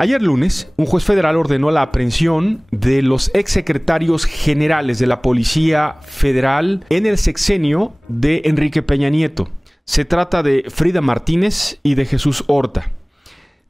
Ayer lunes, un juez federal ordenó la aprehensión de los exsecretarios generales de la Policía Federal en el sexenio de Enrique Peña Nieto. Se trata de Frida Martínez y de Jesús Horta.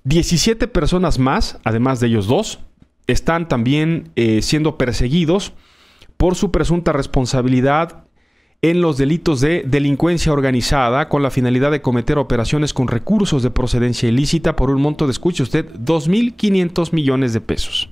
17 personas más, además de ellos dos, están también eh, siendo perseguidos por su presunta responsabilidad en los delitos de delincuencia organizada con la finalidad de cometer operaciones con recursos de procedencia ilícita por un monto de, escuche usted, 2.500 millones de pesos.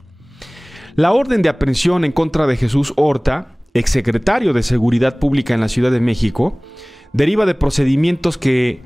La orden de aprehensión en contra de Jesús Horta, exsecretario de Seguridad Pública en la Ciudad de México, deriva de procedimientos que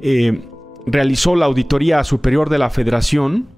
eh, realizó la Auditoría Superior de la Federación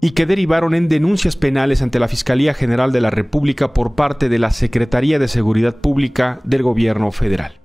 y que derivaron en denuncias penales ante la Fiscalía General de la República por parte de la Secretaría de Seguridad Pública del Gobierno Federal.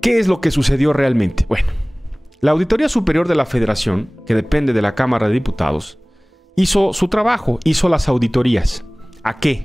¿Qué es lo que sucedió realmente? Bueno, la Auditoría Superior de la Federación, que depende de la Cámara de Diputados, hizo su trabajo, hizo las auditorías. ¿A qué?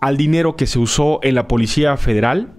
Al dinero que se usó en la Policía Federal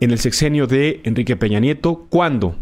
en el sexenio de Enrique Peña Nieto, cuando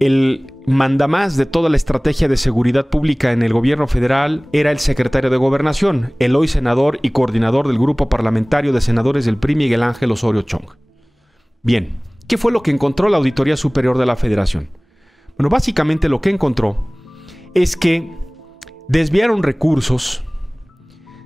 el mandamás de toda la estrategia de seguridad pública en el gobierno federal era el secretario de Gobernación, el hoy senador y coordinador del grupo parlamentario de senadores del PRI, Miguel Ángel Osorio Chong. Bien, ¿qué fue lo que encontró la Auditoría Superior de la Federación? Bueno, básicamente lo que encontró es que desviaron recursos,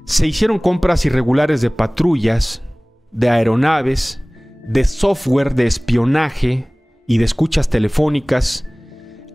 se hicieron compras irregulares de patrullas, de aeronaves, de software de espionaje, y de escuchas telefónicas.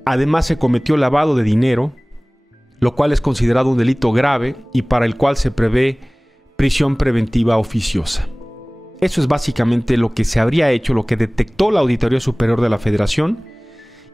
Además se cometió lavado de dinero, lo cual es considerado un delito grave y para el cual se prevé prisión preventiva oficiosa. Eso es básicamente lo que se habría hecho, lo que detectó la Auditoría Superior de la Federación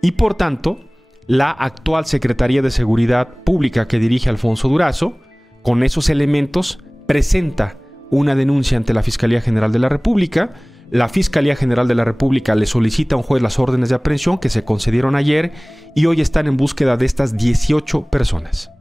y por tanto la actual Secretaría de Seguridad Pública que dirige Alfonso Durazo, con esos elementos, presenta una denuncia ante la Fiscalía General de la República la Fiscalía General de la República le solicita a un juez las órdenes de aprehensión que se concedieron ayer y hoy están en búsqueda de estas 18 personas.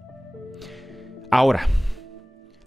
Ahora,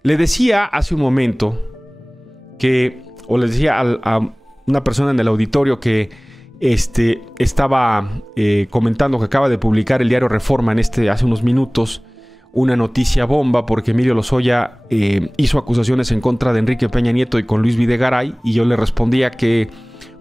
le decía hace un momento que, o le decía a, una persona en el auditorio que este, estaba eh, comentando que acaba de publicar el diario Reforma en este, hace unos minutos, una noticia bomba porque Emilio Lozoya eh, hizo acusaciones en contra de Enrique Peña Nieto y con Luis Videgaray y yo le respondía que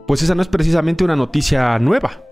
pues esa no es precisamente una noticia nueva.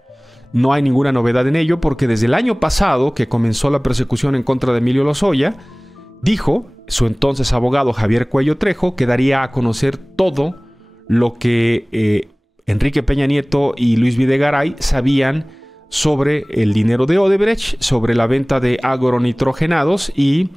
No hay ninguna novedad en ello porque desde el año pasado que comenzó la persecución en contra de Emilio Lozoya, dijo su entonces abogado Javier Cuello Trejo que daría a conocer todo lo que eh, Enrique Peña Nieto y Luis Videgaray sabían sobre el dinero de Odebrecht, sobre la venta de agronitrogenados y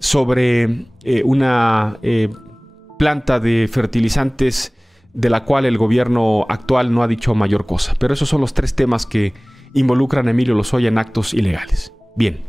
sobre eh, una eh, planta de fertilizantes de la cual el gobierno actual no ha dicho mayor cosa. Pero esos son los tres temas que involucran a Emilio Lozoya en actos ilegales. Bien.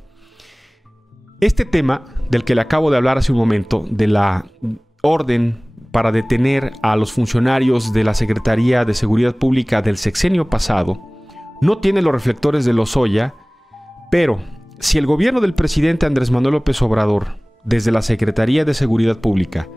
Este tema del que le acabo de hablar hace un momento, de la orden para detener a los funcionarios de la Secretaría de Seguridad Pública del sexenio pasado, no tiene los reflectores de Lozoya, pero si el gobierno del presidente Andrés Manuel López Obrador, desde la Secretaría de Seguridad Pública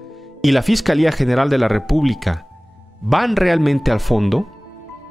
y la Fiscalía General de la República van realmente al fondo,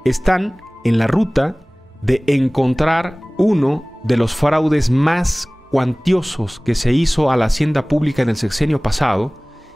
están en la ruta de encontrar uno de los fraudes más cuantiosos que se hizo a la hacienda pública en el sexenio pasado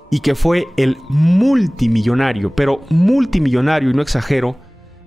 y que fue el multimillonario, pero multimillonario y no exagero,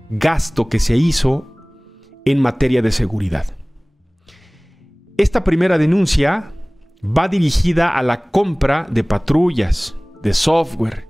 gasto que se hizo en materia de seguridad. Esta primera denuncia va dirigida a la compra de patrullas, de software,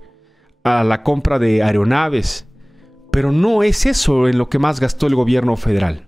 a la compra de aeronaves, pero no es eso en lo que más gastó el gobierno federal.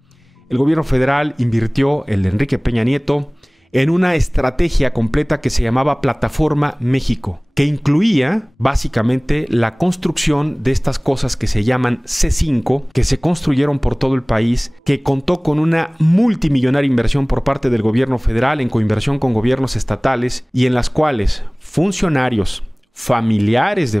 El gobierno federal invirtió, el Enrique Peña Nieto, en una estrategia completa que se llamaba Plataforma México, que incluía básicamente la construcción de estas cosas que se llaman C5, que se construyeron por todo el país, que contó con una multimillonaria inversión por parte del gobierno federal en coinversión con gobiernos estatales y en las cuales funcionarios, familiares de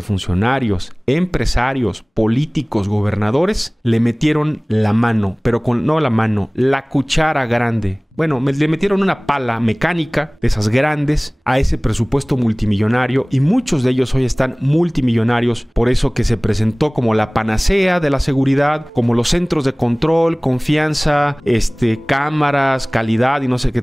funcionarios, empresarios, políticos, gobernadores, le metieron la mano, pero con no la mano, la cuchara grande. Bueno, le metieron una pala mecánica de esas grandes a ese presupuesto multimillonario y muchos de ellos hoy están multimillonarios, por eso que se presentó como la panacea de la seguridad, como los centros de control, confianza, este, cámaras, calidad y no sé qué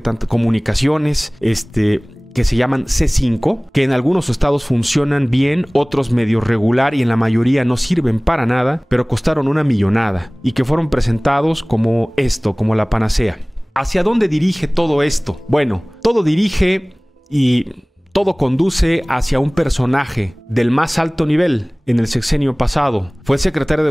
tanto, comunicaciones, este, que se llaman C5, que en algunos estados funcionan bien, otros medio regular y en la mayoría no sirven para nada, pero costaron una millonada y que fueron presentados como esto, como la panacea. ¿Hacia dónde dirige todo esto? Bueno, todo dirige y todo conduce hacia un personaje del más alto nivel en el sexenio pasado. Fue secretario de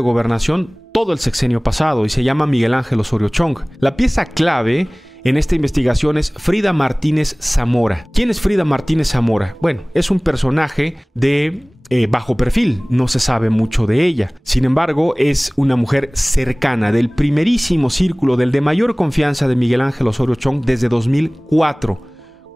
gobernación todo el sexenio pasado y se llama Miguel Ángel Osorio Chong. La pieza clave en esta investigación es Frida Martínez Zamora. ¿Quién es Frida Martínez Zamora? Bueno, es un personaje de eh, bajo perfil, no se sabe mucho de ella. Sin embargo, es una mujer cercana del primerísimo círculo, del de mayor confianza de Miguel Ángel Osorio Chong desde 2004,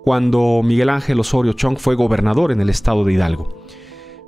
cuando Miguel Ángel Osorio Chong fue gobernador en el estado de Hidalgo.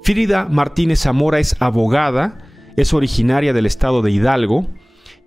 Frida Martínez Zamora es abogada, es originaria del estado de Hidalgo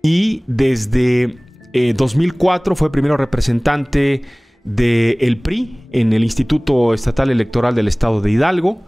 y desde 2004 eh, fue primero representante del PRI en el Instituto Estatal Electoral del Estado de Hidalgo.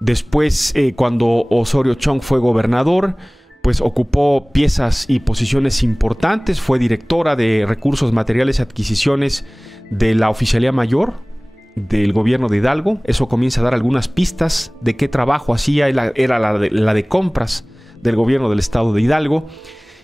Después, eh, cuando Osorio Chong fue gobernador, pues ocupó piezas y posiciones importantes. Fue directora de recursos materiales y adquisiciones de la Oficialía Mayor del gobierno de Hidalgo. Eso comienza a dar algunas pistas de qué trabajo hacía. Era la de, la de compras del gobierno del estado de Hidalgo.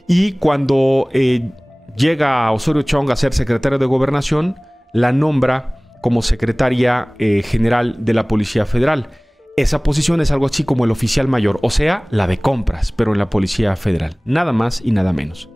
Y cuando eh, llega Osorio Chong a ser secretario de gobernación, la nombra como secretaria eh, general de la Policía Federal. Esa posición es algo así como el oficial mayor, o sea, la de compras, pero en la Policía Federal. Nada más y nada menos.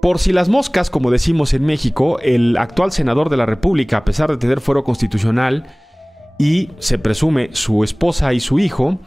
Por si las moscas, como decimos en México, el actual senador de la República, a pesar de tener fuero constitucional y se presume su esposa y su hijo,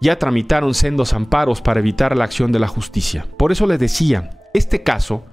ya tramitaron sendos amparos para evitar la acción de la justicia. Por eso les decía, este caso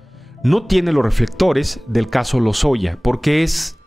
no tiene los reflectores del caso Lozoya, porque es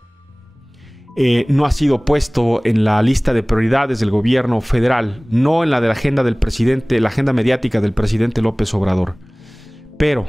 eh, no ha sido puesto en la lista de prioridades del gobierno federal, no en la de la agenda del presidente, la agenda mediática del presidente López Obrador. Pero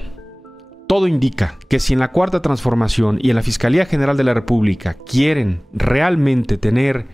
todo indica que si en la cuarta transformación y en la Fiscalía General de la República quieren realmente tener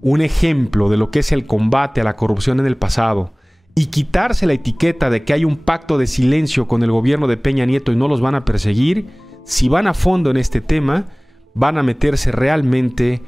un ejemplo de lo que es el combate a la corrupción en el pasado, y quitarse la etiqueta de que hay un pacto de silencio con el gobierno de Peña Nieto y no los van a perseguir, si van a fondo en este tema, van a meterse realmente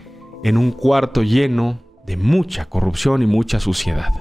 en un cuarto lleno de mucha corrupción y mucha suciedad.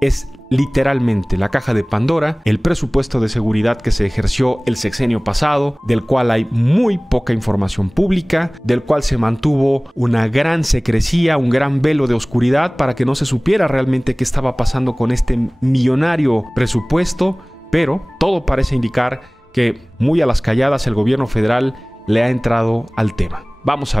Es literalmente la caja de Pandora, el presupuesto de seguridad que se ejerció el sexenio pasado, del cual hay muy poca información pública, del cual se mantuvo una gran secrecía, un gran velo de oscuridad para que no se supiera realmente qué estaba pasando con este millonario presupuesto, pero todo parece indicar que muy a las calladas el gobierno federal le ha entrado al tema. Vamos a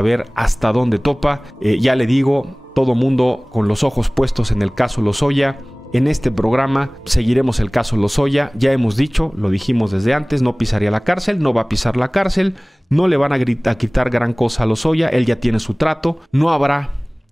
ver hasta dónde topa. Eh, ya le digo, todo mundo con los ojos puestos en el caso Lozoya en este programa seguiremos el caso Lozoya. Ya hemos dicho, lo dijimos desde antes, no pisaría la cárcel, no va a pisar la cárcel, no le van a, quitar gran cosa a Lozoya, él ya tiene su trato, no habrá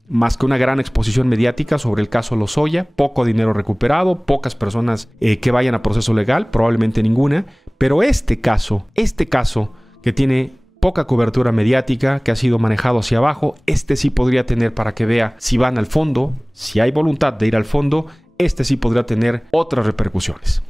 más que una gran exposición mediática sobre el caso Lozoya, poco dinero recuperado, pocas personas eh, que vayan a proceso legal, probablemente ninguna, pero este caso, este caso que tiene poca cobertura mediática, que ha sido manejado hacia abajo, este sí podría tener para que vea si van al fondo, si hay voluntad de ir al fondo este sí podría tener otras repercusiones.